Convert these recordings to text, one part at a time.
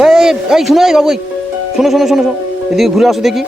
এই এই, শোনো এই বাবু শোনো শোনো শোনো শোনো। এদিকে ঘুরে আসো দেখি।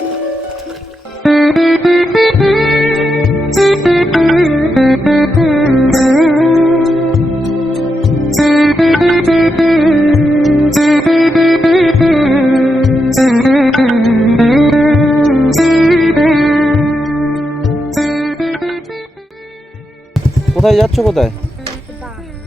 কোথায় যাচ্ছ কোথায়?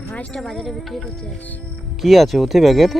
হাঁসটা বাজারে বিক্রি করতে যাচ্ছি। কি আছে ওতে ব্যাগেতে?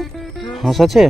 হাঁস আছে?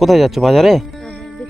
কোথায় যাচ্ছ বাজারে? হ্যাঁ হ্যাঁ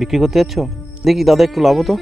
বিক্রি করতে যাচ্ছি? দেখি দাদা একটু লাভ তো।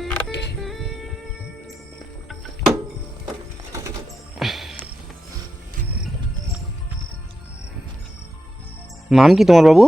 নাম কি তোমার বাবু?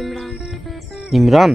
ইমরান। ইমরান?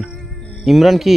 ইমরান কি?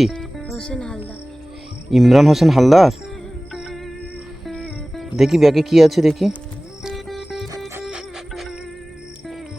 ইমরান হোসেন হালদার? দেখি ব্যাগে কি আছে দেখি।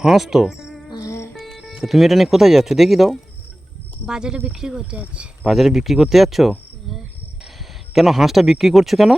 হাঁস তো? হ্যাঁ। তো তুমি এটা নিয়ে কোথায় যাচ্ছ? দেখি দাও। বাজারে বিক্রি করতে যাচ্ছি। বাজারে বিক্রি করতে যাচ্ছ? হ্যাঁ। কেন হাঁসটা বিক্রি করছ কেন?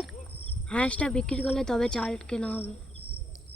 হাঁসটা বিক্রি করলে তবে চাল কেনা হবে।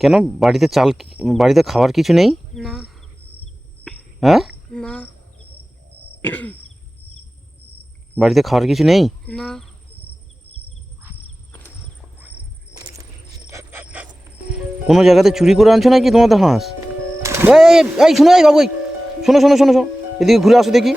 কেন? বাড়িতে চাল বাড়িতে খাওয়ার কিছু নেই? না। হ্যাঁ? না। বাড়িতে খাওয়ার কিছু নেই? না। কোনো জায়গাতে চুরি করে আনছো নাকি তোমাদের হাঁস? এই এই, শোনো এই বাবু শোনো শোনো শোনো শোনো। এদিকে ঘুরে আসো দেখি।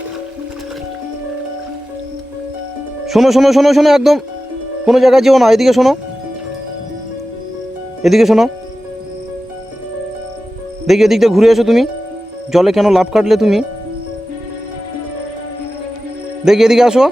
শোনো শোনো শোনো শোনো একদম। কোনো জায়গায় যেও না এদিকে শোনো। এদিকে শোনো। দেখি এদিকটা ঘুরে এসো তুমি। জলে কেন লাভ কাটলে তুমি? দেখি এদিকে আসো।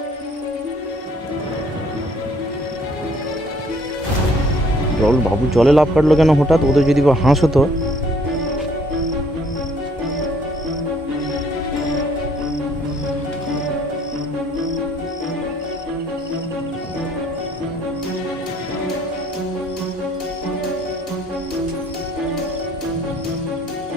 জল বাবু জলে লাভ কাটলো কেন? হঠাৎ ওদের যদি বা হাঁস হতো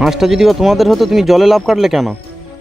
হাঁসটা যদি বা তোমাদের হতো তুমি জলে লাভ কাটলে কেন?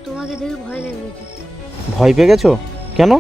তোমাকে দেখে ভয় লেগে ভয় পেয়ে গেছো? কেন?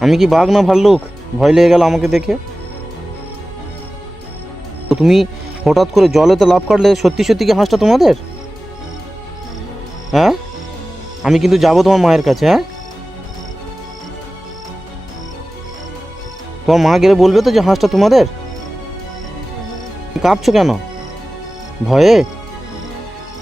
আমি কি বাঘ না ভাল্লুক? ভয় লেগে গেল আমাকে দেখে। তো তুমি হঠাৎ করে জলেতে লাভ কাটলে সত্যি সত্যি কি হাঁসটা তোমাদের? হ্যাঁ? আমি কিন্তু যাব তোমার মায়ের কাছে হ্যাঁ? তোমার মা গেলে বলবে তো যে হাঁসটা তোমাদের? কাঁপছো কেন? ভয়ে?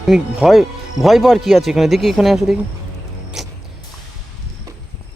তুমি ভয় ভয় পাওয়ার কি আছে এখানে? দেখি এখানে আসো দেখি।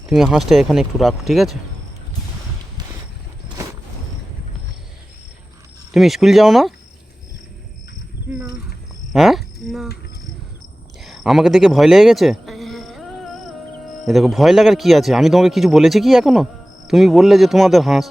তুমি হাঁসটা এখানে একটু রাখো ঠিক আছে? তুমি স্কুল যাও না? হ্যাঁ? আমাকে দেখে ভয় লেগে গেছে? এ দেখো ভয় লাগার কি আছে? আমি তোমাকে কিছু বলেছি কি এখনও? তুমি বললে যে তোমাদের হাঁস।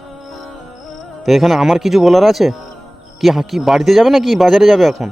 তো এখানে আমার কিছু বলার আছে? কি হা- কি বাড়িতে যাবে না কি বাজারে যাবে এখন?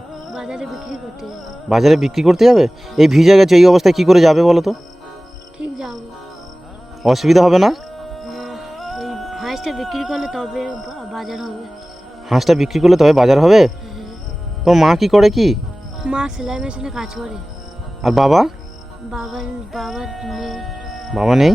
বাজারে বিক্রি করতে যাবে? এই ভিজে গেছে এই অবস্থায় কি করে যাবে বলো তো? ঠিক যাব। অসুবিধা হবে না? হাঁসটা বিক্রি করলে তবে বাজার হবে। হাঁসটা বিক্রি করলে তবে বাজার হবে? হ্যাঁ। তোমার মা কি করে কি? মা সেলাই মেশিনে কাজ করে। আর বাবা? বাবা বাবা নেই। বাবা নেই?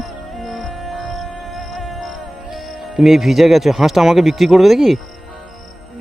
তুমি এই ভিজে গেছো হাঁসটা আমাকে বিক্রি করবে দেখি?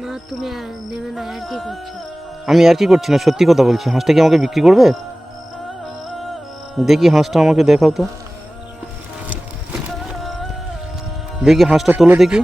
না তুমি আমি আর কি করছি না? সত্যি কথা বলছি। হাঁসটা কি আমাকে বিক্রি করবে? দেখি হাঁসটা আমাকে দেখাও তো। দেখি হাঁসটা তোলো দেখি।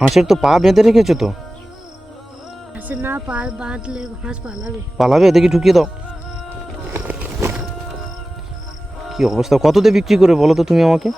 হাঁসের তো পা বেঁধে রেখেছো তো? না পা বাঁধলে হাঁস পালাবে। পালাবে? দেখি ঢুকিয়ে দাও। কি অবস্থা? কততে বিক্রি করে বলো তো তুমি আমাকে?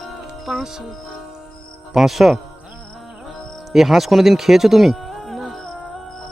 পাঁচশো। এই হাঁস কোনোদিন খেয়েছো তুমি?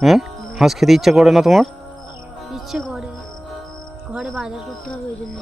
হ্যাঁ? হাঁস খেতে ইচ্ছা করে না তোমার? ইচ্ছে করে। ঘরে বাজার করতে হবে ওই জন্য।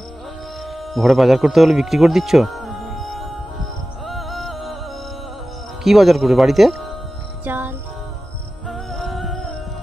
ঘরে বাজার করতে হলে বিক্রি করে দিচ্ছ? হ্যাঁ। কি বাজার করে বাড়িতে? চাল।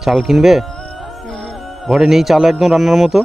চাল কিনবে? হ্যাঁ। ঘরে নেই চাল একদম রান্নার মতো?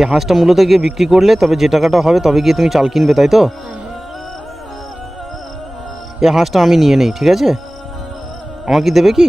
এই হাঁসটা মূলত গিয়ে বিক্রি করলে তবে যে টাকাটা হবে তবে গিয়ে তুমি চাল কিনবে তাই তো? এই হাঁসটা আমি নিয়ে নেই ঠিক আছে? আমার কি দেবে কি?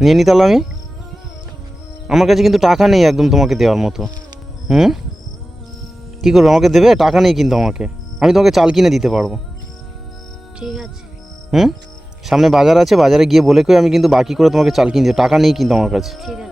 নিয়ে নি তাহলে আমি? আমার কাছে কিন্তু টাকা নেই একদম তোমাকে দেওয়ার মতো। হুম? কী করবে? আমাকে দেবে? টাকা নেই কিন্তু আমাকে। আমি তোমাকে চাল কিনে দিতে পারব। ঠিক আছে। হুম? সামনে বাজার আছে বাজারে গিয়ে বলে কই আমি কিন্তু বাকি করে তোমাকে চাল কিনে দেবো। টাকা নেই কিন্তু আমার কাছে। ঠিক আছে।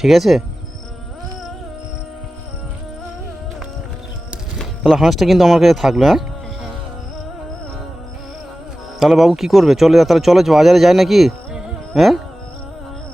ঠিক আছে? তাহলে হাঁসটা কিন্তু আমার কাছে থাকল হ্যাঁ? তাহলে বাবু কি করবে? চলে যা, তাহলে চলো, বাজারে যায় নাকি? হ্যাঁ?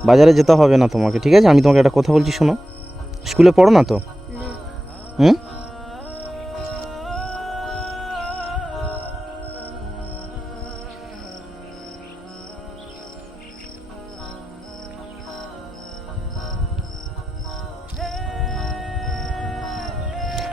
বাজারে যেতে হবে না তোমাকে, ঠিক আছে? আমি তোমাকে একটা কথা বলছি, শোনো। স্কুলে পড়ো না তো? হুম?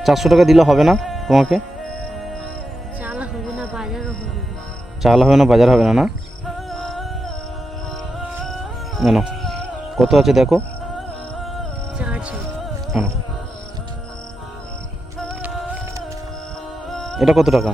চারশো টাকা দিলে হবে না তোমাকে? চাল হবে না বাজার হবে না না? না না। কত আছে দেখো? কেন এটা কত টাকা?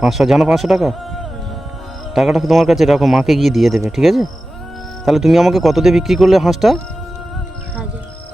পাঁচশো। জানো পাঁচশো টাকা? টাকাটা তোমার কাছে রাখো মাকে গিয়ে দিয়ে দেবে ঠিক আছে? তাহলে তুমি আমাকে কত দিয়ে বিক্রি করলে হাঁসটা?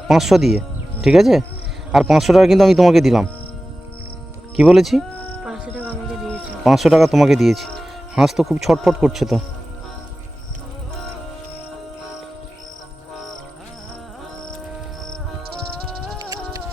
পাঁচশো দিয়ে ঠিক আছে? আর পাঁচশো টাকা কিন্তু আমি তোমাকে দিলাম। কি বলেছি? পাঁচশো টাকা তোমাকে দিয়েছি। হাঁস তো খুব ছটফট করছে তো।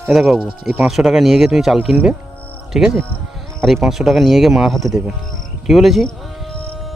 এ দেখো বাবু এই পাঁচশো টাকা নিয়ে গিয়ে তুমি চাল কিনবে ঠিক আছে? আর এই পাঁচশো টাকা নিয়ে গিয়ে মার হাতে দেবে। কি বলেছি?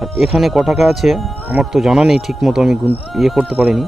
আর এখানে ক টাকা আছে আমার তো জানা নেই ঠিক মতো আমি গুন ইয়ে করতে পারিনি।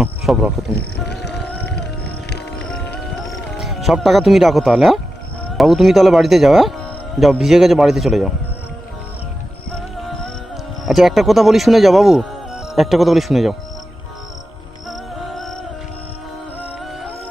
না সব রাখো তুমি। সব টাকা তুমি রাখো তাহলে হ্যাঁ? বাবু তুমি তাহলে বাড়িতে যাও হ্যাঁ? যাও ভিজে গেছে বাড়িতে চলে যাও। আচ্ছা একটা কথা বলি শুনে যাও বাবু। একটা কথা বলি শুনে যাও।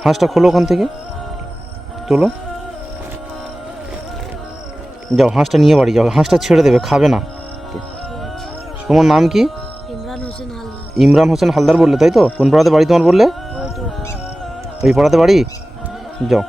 হাঁসটা খোলো ওখান থেকে। তোলো। যাও হাঁসটা নিয়ে বাড়ি যাও। হাঁসটা ছেড়ে দেবে খাবে না। তোমার নাম কি? ইমরান হোসেন হালদার। ইমরান হোসেন হালদার বললে তাই তো? কোন পাড়াতে বাড়ি তোমার বললে? ওই পাড়াতে বাড়ি? যাও